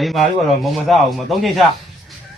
လိမ္မာတို့ကတော့မုံမစားအောင်မသုံးချိန်ချ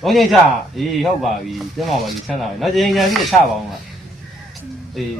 သုံးချိန်ချအေးဟုတ်ပါပြီကျင်းပါပါပြီချမ်းသာပြီနောက်ချိန်ချိန်ကြီးချပါအောင်ကအေး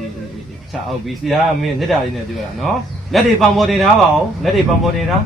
ချအောင်ပြီဆရာကမင်းလက်တာလေးနဲ့ပြောတာနော်လက်တွေပေါင်ပေါ်တင်ထားပါအောင်လက်တွေပေါင်ပေါ်တင်ထား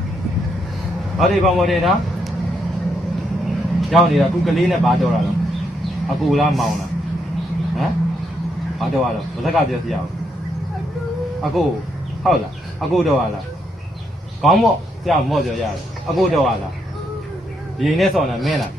ဘာတွေပေါင်ပေါ်တင်ထားကြောင်းနေတာခုကလေးနဲ့ဘာတော့တာလဲအကူလားမောင်လားဟမ်ဘာတော့ရတော့ဘယ်သက်ကပြောစီရအောင်အကူဟုတ်လားအကူတော့ရလားကောင်းမော့ကြာမော့ပြောရတယ်အကူတော့ရလား ဒီနဲ့စော်နေမင်းလား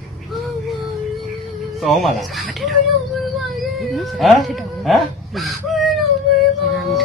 စော်မလားဟမ်ဟမ်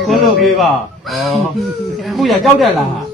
ကိုလို့ပေးပါဩခုရကြောက်တယ်လားဟမ်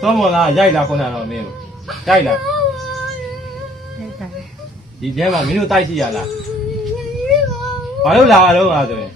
စော်မလားရိုက်လားခုနကတော့မင်းရိုက်လားဒီထဲမှာမင်းတို့တိုက်ရှိရလားဘာလို့လာတော့อ่ะဆိုရင်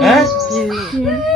ဟမ်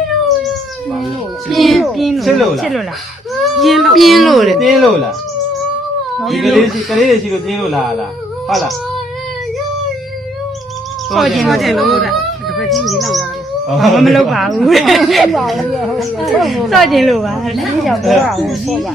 ပြင်းပြင်းချစ်လို့လားချစ်လို့လားပြင်းလို့ပြင်းလို့တဲ့တင်းလို့လားဒီကလေးရှိကလေးတွေရှိလို့တင်းလို့လားလားဟုတ်လားဆော့ကျင်ဆော့ကျင်လို့တဲ့တစ်ဖက်ကြီးကြီးလောက်ပါလားဘာမှမလုပ်ပါဘူးစော့ကျင်လို့ပါလက်ကြောက်ပြောတာကိုစော့ပါ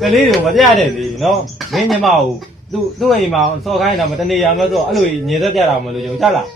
ကလေးတွေမပြတဲ့လေနော်မင်းညီမကိုသူ့သူ့အိမ်မှာစော်ခိုင်းတာမတနေရမဲ့ဆိုအဲ့လိုညင်သက်ကြတာမလို့ယုံကြလား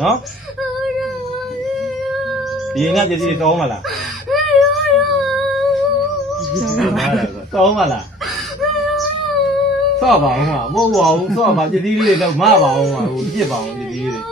နော် ဒီငါပစ္စည်းတောင်းမလားတောင်းမလားစော့ပါအောင်မမဟုတ်ပါဘူးစော့ပါပစ္စည်းလေးတွေတော့မပါအောင်ပါဟိုပြစ်ပါအောင်ပစ္စည်းလေးတွေ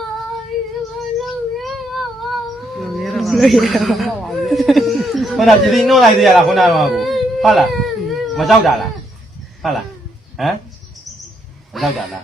ရဲတော့လို့ရတော့ခုနပစ္စည်းနှုတ်လိုက်သေးရလားခုနကတော့ကိုဟုတ်လားမကြောက်တာလားဟုတ်လားဟမ်မကြောက်တာလား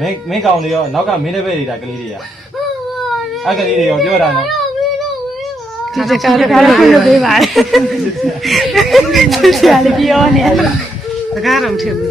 မင်းမင်းကောင်တွေရောနောက်ကမင်းတဲ့ဘက်တွေဒါကလေးတွေက အဲ့ကလေးတွေရောပြောတာနော်ဒီတကားတကားလို့ပြုလုပ်ပေးပါဆရာလေးပြောနေတယ်တကားတော့မထည့်ဘူး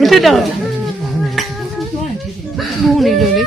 မထတော့ဘူးနေလို့လေ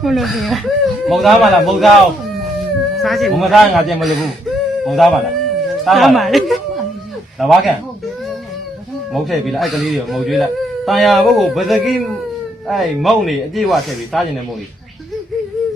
ဟုတ်လို့ပြမုံသားပါလားမုံသားအောင်စားကျင်မုံသားငါပြန်မလို့ဘူးမုံသားပါလားသားပါလေလာပါခံမုတ်ထည့်ပြီလားအဲ့ကလေးတွေရောမုံကျွေးလိုက်တန်ရာဘုတ်ကိုဗဇကီ အဲ့မုံနေအပြည့်ဝထည့်ပြီစားကျင်တဲ့မုံလေး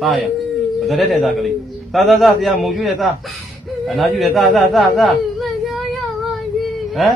စားရဗဇတဲ့တဲ့စားကလေးစားစားစားတရားမုံကျွေးတဲ့စားအနာကျွေးတဲ့စားစားစားစားဟမ်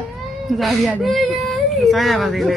သားပြရတယ်စားရပါသေးတယ်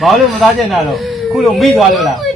ဘာလို့မသားကျင်တာတော့ခုလုံးမိသွားလို့လားဟမ်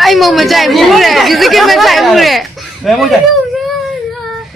အဲ့မုံမကြိုက်ဘူးတဲ့ဒီစကင်မကြိုက်ဘူးတဲ့ဘယ်မို့ကြိုက်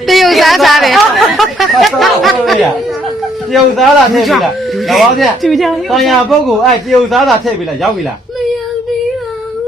တရုတ်စားစားတ ယ်တရုတ်သားတာထည့်ပြီလားတော့ဗျာသူကြောင့်တန်ရာပုတ်ကိုအဲ့တရုတ်သားတာထည့်ပြီလားရောက်ပြီလား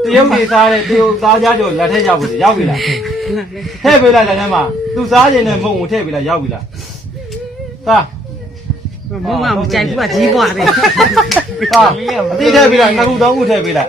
တရုတ်ကြီးစားတဲ့တရုတ်သားကြကြောလက်ထက်ရောက်ပြီရောက်ပြီလားထည့်ပြီလားလက်ထဲမှာသူစားခြင်းနဲ့မုံကိုထည့်ပြီလားရောက်ပြီလားသာမုံမမကြိုက်ဘူးကကြီးပွားတယ်သာတိထည့်ပြီလားနှစ်ခုသုံးခုထည့်ပြီလား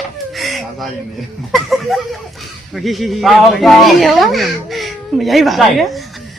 ဟီဟီဟီသာဟုတ်သာမရိုက်ပါကြိုက်ဘူး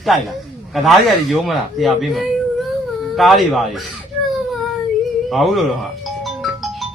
ကြိုက်လားကသားရည်ရုံးမလားတရားပေးမယ် ကားတွေပါလေဘာလို့လို့တော့ဟာ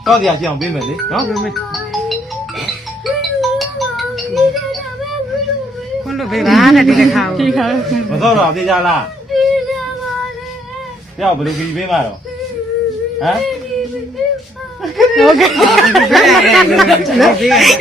တော့တရားကြည့်အောင်ပေးမယ်လေနော်ခွန်းလို့ပေးပါတဲ့ဒီတစ်ခါဒီကိုခါမစောတော့သိကြလားပြောဘယ်လိုကြည့်ပေးမှာတော့ဟမ်ဟုတ်ကဲ့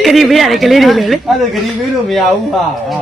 ကတိပေးရတယ်ကလေးတွေလေလေအဲ့ဒါဂရီပေးလို့မရဘူးဟာဟာ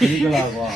ဒီကလာကွာ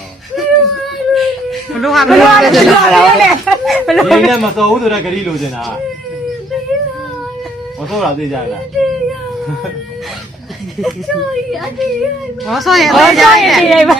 ဘလို့ဟာဘလို့ဟာဘယ်လိုလဲဘယ်လိုဒီနဲ့မစောဘူးဆိုတော့ဂရီလိုချင်တာမစောတာသိကြလားဘောဆောရဲ့ဟောတော့ကြောကြက်ရရဲ့ည်ရိုက်ပါ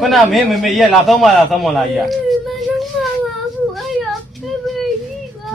ခုနမင်းမမေရဲ့လာသုံးမလားသုံးမလားကြီးอ่ะ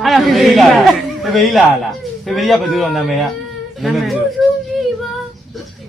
အဲ့ဒါဖေဖြစ်ဖေပြီလာလားဖေဖေလာလားဖေဖေရဘယ်သူတော့နာမည်ကနာမည်ဘယ်သူ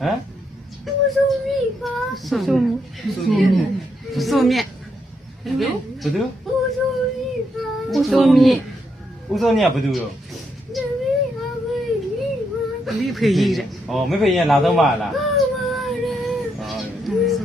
ဟမ်ဆူဆူစုံမြက် ဘယ်သူဦးစိုးမြင့်ဦးစောမြတ်ဘယ်သူရောလိဖေကြီးတဲ့ဩမဖေရင်လာသုံးမလား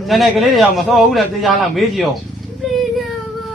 ကျန်တဲ့ကလေးတွေကမစောဘူးလေတရားလားမေးကြည့်အောင်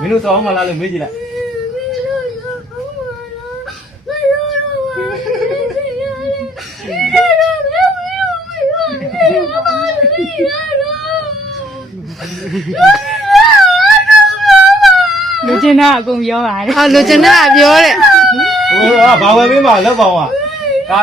မင်းတို့စောအောင်မလားလို့မေးကြည့်လိုက် လူချင်းတော့အကုန်ပြောပါတယ်ဟောလူကျင်တာပြောတဲ့ဟိုကဘာဝယ်ပေးမှာလက်ပေါင်းอ่ะဒါ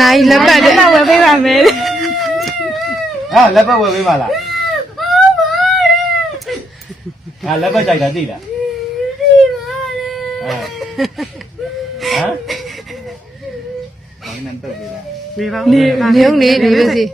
နိုင်လက်ပတ်တဲ့လက်ဝယ်ပေးပါမယ်ဟာလက်ပတ်ဝယ်ပေးပါလားဟာလက်ပတ်ကြိုက်တာသိလားဟမ်ဟမ်နေပါနေနေုံနေနေပါစီ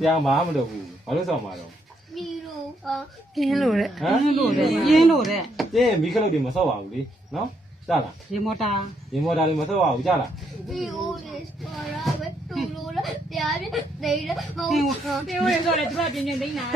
ပြားမှာမလုပ်ဘူးဘာလို့ဆောင်မှာတော့ ပြင်းလို့တဲ့ဟမ်လို့တဲ့ရင်းလို့တဲ့ကျင်းမီးခလုတ်တွေမဆော့ပါဘူးလေနော်ကြားလားရေမော်တာရင်မော်တာတွေမဆော့ပါဘူးကြားလားပြောရဆိုလည်းသူကပြင်းပြင်းသိနေတာ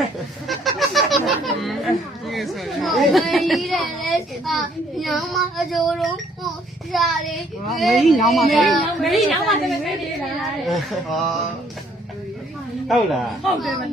မင်းညောင်းပါလေမင်းနောက်မှတကယ်သိနေတာဟု တ်လားဟုတ်တယ်မ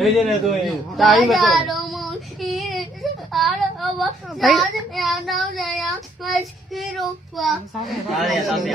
လေးနေနေနေဆိုရင်တာကြီးမဆော့တော့မအားရဘာသာပြန်တော့ရရမရှိတော့ပါဆောင်းခဲ့ပါ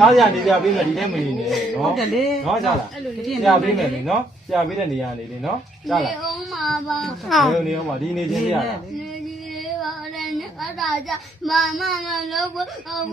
အားရနေကြပေးမယ်ဒီထဲမနေနဲ့ဟုနော်တ်တယ်လေနော်ကြားလားကြာပေးမယ်လေနော်ကြာပေးတဲ့နေရာနေလေနော်ကြားနေလားအောင်ပါပါအော်နေနေအောင်ပါဒီနေချင်းရတာနေကြီးပါနဲ့အတားကြမမမလို့ဘူး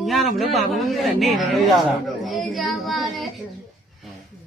ညတော့မလုပ်ပါဘူးတဲ့နေတယ်နေရတာနေကြပါလေ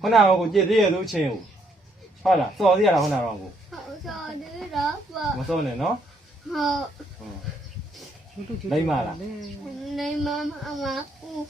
ခုနကကိုကြည်သေးရလို့ချင်းကိုဟုတ်လားစော်သေးရတာခုနကတော့ကိုဟောဆောဒီတော့ပါမစော်နဲ့နော်ဟောလိမ့်ပါလားနေမမမဦး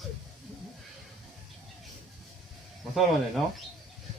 မစော်တော့နဲ့နော်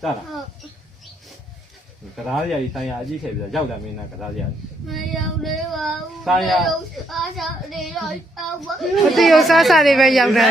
ကြားလားဟောကစားရည်ဆိုင်ရာအကြီးခဲ့ပြီးတော့ရောက်လာမင်းနာကစားရည်မရောက်သေးပါဘူးအားချနေတော့အောက်ပါအတေရောစားစားတွေပဲရောက်တယ်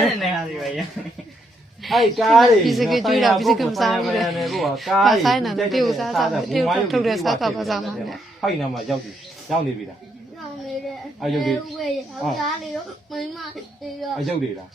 အဲ့ကားတွေဒီစကကြွေးတာဒီစကမစားဘူးလေနဲ့ကိုကကားပါဆိုင်တာတေကိုစားစားတေကိုထုတ်တယ်စားစားပါစားမှာနဲ့ဟိုက်နာမှာရောက်ပြီရောက်နေပြီလားရောက်နေတဲ့အာရုပ်တွေဝေးအောင်သားလေးတော့မိမနေတော့အယုတ်တွေလား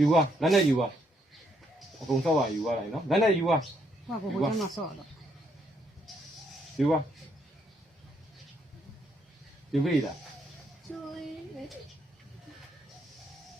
ယူပါလက်နဲ့ယူပါအကုန်ဆော့ပါယူပါလိုက်နော်လက်နဲ့ယူပါဟာကိုကိုကျမဆော့တော့ယူပါယူပြီလားကျွေး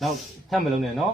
နောက်ထပ်မလုံးနဲ့နော်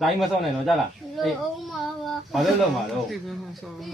တိုင်းမဆော့နဲ့နော်ကြားလားအေးလုံးမှာပါဘာလို့လုံးမှာတော့ဒီ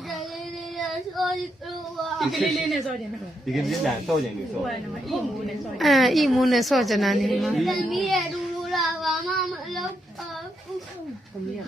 တလေးလေးရဆောရီလို့ပါကလေးလေးနဲ့စောကြတယ်ဟုတ်ဒီကနေ့လန်ဆော့ကြင်လို့ဆော့ကဲ့နမအီမိုးနဲ့စောကြအဲအီမွန်းနဲ့ဆော့ကျင်တာနေမှာတမီးရဲ့ဒူ လူလာဘာမှမလုပ်ပါဘူးသမီးက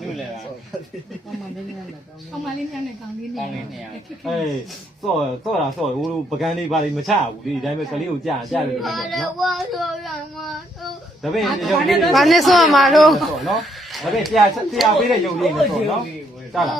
မြို့လေလားအောင်မလေးများနဲ့ကောင်လေးနဲ့အေးဆော့ဆော့တာဆော့ဟိုပကန်းလေးပါလေးမချဘူးလေဒီတိုင်းပဲကလေးကိုကြာကြာလို့ဘာလဲနော်ဝါဆိုရမှာတော့ဒါပေမဲ့ရုပ်လေးဘာနဲ့ဆော့မှာတော့ဆော့နော်ဒါပေမဲ့ဆရာဆရာပေးတဲ့ရုပ်လေးနဲ့ဆော့နော်ကြားလား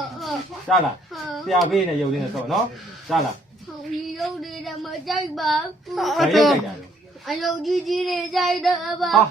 ကြားလားဆရာပေးတဲ့ရုပ်လေးနဲ့ဆော့နော်ကြားလားဟိုဒီရုပ်လေးတော့မကြိုက်ပါဘူးဘာရုပ်ကြိုက်တာလဲ အယုတ်ကြီးကြီးတွေကြိုက်တော့ပါဟာ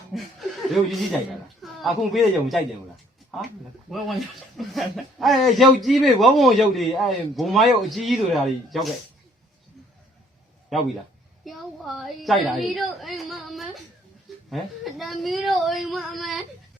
ရုပ်ကြီးကြီးကြိုက်တာလားအခုပေးတဲ့ရုပ်မကြိုက်တယ်ဘူးလားဟာဝဝဝအဲရုပ်ကြီးပဲဝဝရုပ်တွေအဲဘုံမရုပ်အကြီးကြီးဆိုတာတွေရောက်ခဲ့ရောက်ပြီလားရောက်ပါကြိုက်တာလေတမီးတို့အိမ်မမဟမ်တမီးတို့အိမ်မမ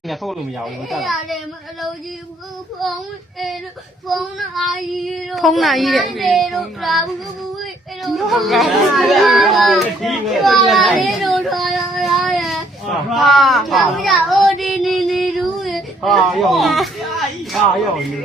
ငါဆော့လို့မရဘူးအဲ့ကြားရလားတယ်မအလုပ်ကြီးဖုန်းအဲဖုန်းအာကြီးတို့ဖုန်းနာကြီးတဲ့တယ်တို့လာဘူးဘူးအဲတို့လာလေးတို့ထားရရတယ်ဟာဟာကြောက်ကြအိုဒီနီနီဒူးရဟာရောက်ဟာရောက်ယူ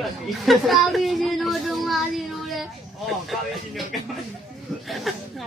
သာပြီးရှင်တို့တုံးလာရှင်တို့လေ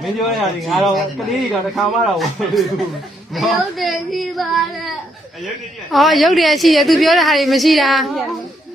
မင်းပြောရတာဒီငါတော့ကလေးတွေတော့တစ်ခါမှတော့ဝယ်ဘူးရုပ်တယ်ကြီးပါလေ အော်ရုပ်တည်းရှိတယ်သူပြောတဲ့ဟာတွေမရှိတာ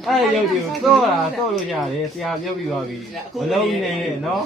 အဲ့ရုပ်တွေစောတာစောလို့ရတယ်ဆရာပြောပြီးပါပြီမလုံးနဲ့နော်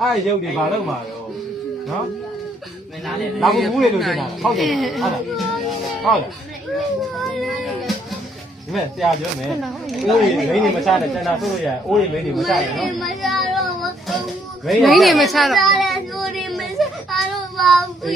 အဲ့ရုပ်တွေဘာလို့မှာတော့နော်လာဘူးဘူးလေလို့ဆိုတာဟုတ်တယ်ဟုတ်လားဟုတ်လားဒီမဲ့ဆရာပြောမယ်အိုးရီမင်းနေမချနဲ့ကျန်တာဆိုလို့ရအိုးရီမင်းနေမချနဲ့နော်မရတော့မဟုတ်မင်းမင်းနေမချတော့စားတယ်ဆိုဒီမစ အားလို့ပါဘူး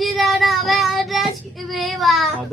ဒီရတာပဲအတက်ရှိပေးပါဟော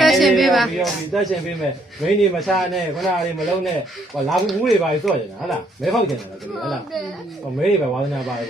တက်ရှင်ပေးမယ်တက်ရှင်ပေးမယ်မင်းနေမချနဲ့ခုနကလေးမလုံးနဲ့ဟောလာဘူးဘူးတွေပါစော့ကြတယ်ဟုတ်လားမဲဖောက်ကြတယ်လားကလေးဟုတ်လားဟောမဲတွေပဲဝါသနာပါလေ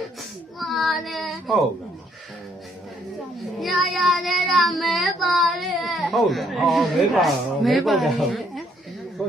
မာတယ်ဟုတ်လားရရတဲ့ရမဲပါလေဟုတ်လားဟောမဲပါမဲပါတော့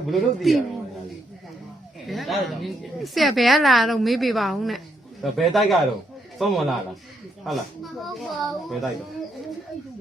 ဘယ်လိုလုပ်သိရလဲဆရာဘယ်ကလာတော့မေးပေးပါဦးနဲ့ဘယ်တိုက်ကတော့ စောမလာလားဟုတ်လားမဟုတ်ပါဘူးဘယ်တိုက်တော့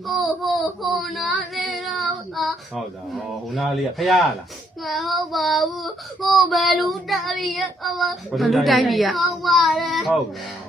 ဟိုဟိုဟိုနာလေတော့ဟုတ်လားဟောဟိုနာလေးကဖရလားမဟုတ်ပါဘူးဟိုဘယ်လူတားရအမဘလူတိုင်းကြီးကဟုတ်ပါတယ်ဟုတ်လား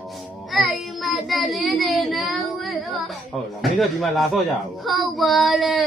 အဲ့မတလေးနေနေဝေးပါဟုတ်လားမင်းတို့ဒီမှာလာဆော့ကြဘူးဟုတ်ပါတယ်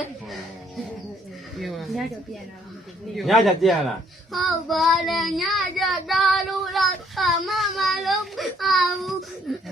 ညတော့ပြန်လာ တော့မသိဘူးညကြကြံလားဟုတ်ပါလေညကြတာလို့လားအမမလုံးအာဘူး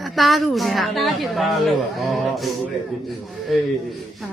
အသားတို့တဲ့ဟာတားဖြစ်တာလို့ပါဟောအေးအေးအေးအေးဟာ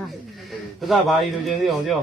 သဒဘာကြီးလိုချင်သေးအောင်ကြော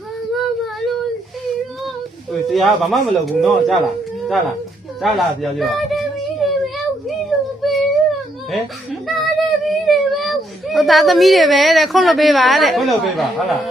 မမမလုံးစီရောဟိုတရားဘာမှမလုပ်ဘူးနော်ကြားလားကြားလားကြားလားတရားကြောနာတယ်မီးတွေပဲဝီလူပေးဟင်နာတယ်မီးတွေပဲဟိုသားသမီးတွေပဲတဲ့ခွန့်လွတ်ပေးပါတဲ့ခွင့်လုပ်ပေးပါဟုတ်လား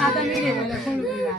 အာသမီးတွေလည်းခွင့်လို့ပြပါ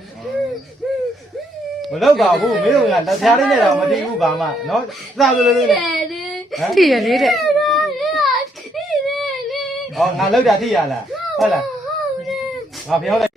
မ လုပ်ပါဘူးမင်းတို့ကလက်ဖြားလေးနဲ့တော့မတည်ဘူးဘာမှနော်သာလို့လို့တယ်လေဟမ်ထိရလေးတဲ့တော့လေဒီလေလေဟောငါလောက်တာထိရလားဟုတ်လားဟုတ်တယ်ငါပြောလိုက်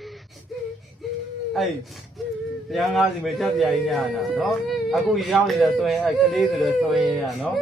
အေးတရားငါးစီမတက်ပြကြီးညာနာနော်အခုရောက်နေတဲ့ဆိုရင်အဲကလေးဆိုတော့ဆိုရင်ရနော်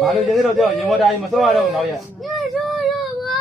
ဘာလို့ကျင်းတော့ကြောက်ရင်မတားကြီးမစောရတော့နောက်ရက်ညဆိုတော့ပါ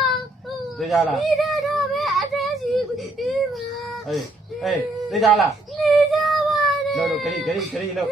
သိကြလားဒီတော့ပဲအတက်စီပြီးပါအေးအေးသိကြလား နေကြပါနဲ့လို့လို့ခရီးခရီးခရီးလို့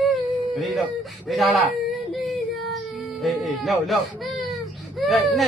ခရီးလို့သိကြလားနေကြလေအေးအေးလို့လို့ဟဲ့နေ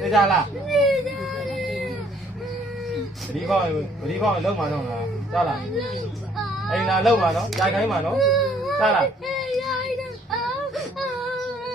သိကြလားနေကြလေဒီဘောင်ဒီဘောင်လုံးမှာတော့ငါကြားလားအိမ်လာလုံးမှာနော်ကြားခိုင်းမှာနော်ကြားလားရိုက်တော့အာ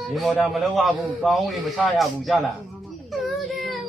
ဒီမော်တာမလုံးဝဘူးကောင်းဝင်မချရဘူးကြားလား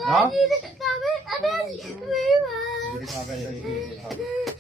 နော်ဒီကပဲအတက်စီပြီးပါဒီခါပဲအေးအေးဟု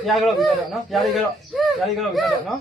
တ်ဆရာကဖျားကြောပြီးတော့နော်ဖျားလေးကြောဖျားလေးကြောပြီးတော့နော်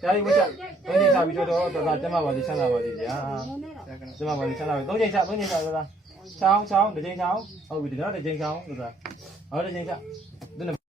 ဖျားလေးဝှချက်သုံးချိန်ချပြီးတော့တော့တော့တက်မှာပါလိချမ်းသာပါလိဗျာကျမပါလိချမ်းသာပါသုံးချိန်ချသုံးချိန်ချဆိုတာချောင်းချောင်းတစ်ချိန်ချောင်းဟုတ်ပြီဒီတော့တစ်ချိန်ချောင်းဆိုတာဟောတစ်ချိန်ချ